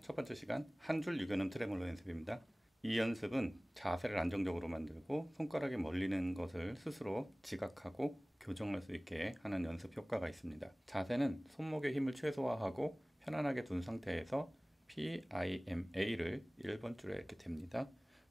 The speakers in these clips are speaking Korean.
첫 번째 시간 한 줄 유견음 트레몰로 연습입니다. 이 연습은 자세를 안정적으로 만들고 손가락이 멀리는 것을 스스로 지각하고 교정할 수 있게 하는 연습 효과가 있습니다. 자세는 손목의 힘을 최소화하고 편안하게 둔 상태에서 PIMA를 1번 줄에 이렇게 댑니다.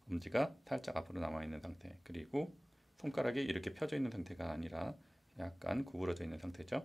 엄지가 살짝 앞으로 남아 있는 상태 그리고 손가락이 이렇게 펴져 있는 상태가 아니라 약간 구부러져 있는 상태죠.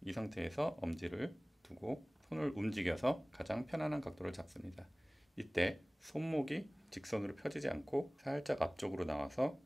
이 상태에서 엄지를 두고 손을 움직여서 가장 편안한 각도를 잡습니다. 이때 손목이 직선으로 펴지지 않고 살짝 앞쪽으로 나와서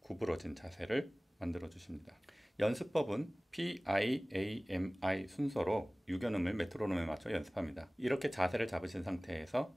구부러진 자세를 만들어 주십니다. 연습법은 PIAMI 순서로 유견음을 메트로놈에 맞춰 연습합니다. 이렇게 자세를 잡으신 상태에서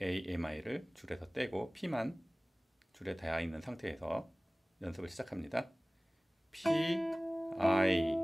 AMI를 줄에서 떼고 P만 줄에 닿아 있는 상태에서 연습을 시작합니다. P I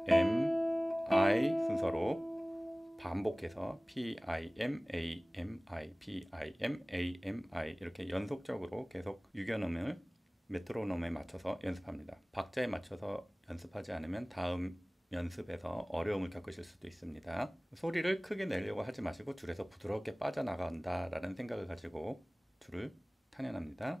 순서로 반복해서 P I M A M I P I M A M I 이렇게 연속적으로 계속 유견음을 메트로놈에 맞춰서 연습합니다. 박자에 맞춰서 연습하지 않으면 다음 연습에서 어려움을 겪으실 수도 있습니다. 소리를 크게 내려고 하지 마시고 줄에서 부드럽게 빠져나간다라는 생각을 가지고 줄을 탄현합니다.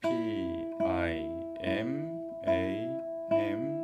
P I M A M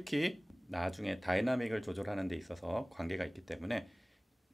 특히 나중에 다이나믹을 조절하는 데 있어서 관계가 있기 때문에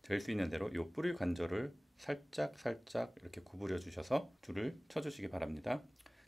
될 수 있는 대로 이 뿌리 관절을 살짝 살짝 이렇게 구부려 주셔서 줄을 쳐 주시기 바랍니다.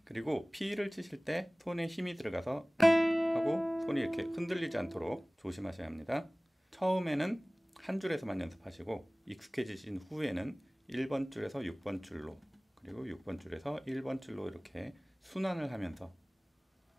그리고 P를 치실 때 손에 힘이 들어가서 하고 손이 이렇게 흔들리지 않도록 조심하셔야 합니다. 처음에는 한 줄에서만 연습하시고 익숙해지신 후에는 1번 줄에서 6번 줄로 그리고 6번 줄에서 1번 줄로 이렇게 순환을 하면서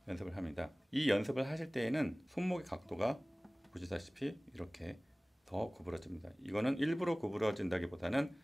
연습을 합니다. 이 연습을 하실 때에는 손목의 각도가 보시다시피 이렇게 더 구부러집니다. 이거는 일부러 구부러진다기보다는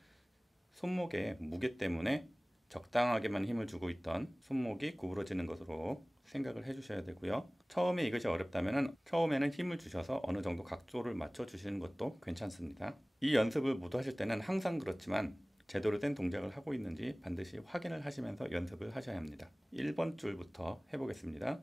손목의 무게 때문에 적당하게만 힘을 주고 있던 손목이 구부러지는 것으로 생각을 해주셔야 되고요. 처음에 이것이 어렵다면 처음에는 힘을 주셔서 어느 정도 각도를 맞춰 주시는 것도 괜찮습니다. 이 연습을 모두 하실 때는 항상 그렇지만 제대로 된 동작을 하고 있는지 반드시 확인을 하시면서 연습을 하셔야 합니다. 1번 줄부터 해보겠습니다.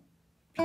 B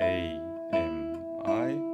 A M I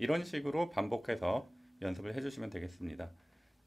이런 식으로 반복해서 연습을 해주시면 되겠습니다.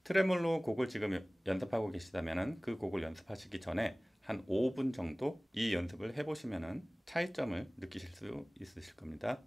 트레몰로 곡을 지금 연습하고 계시다면 그 곡을 연습하시기 전에 한 5분 정도 이 연습을 해보시면 차이점을 느끼실 수 있으실 겁니다.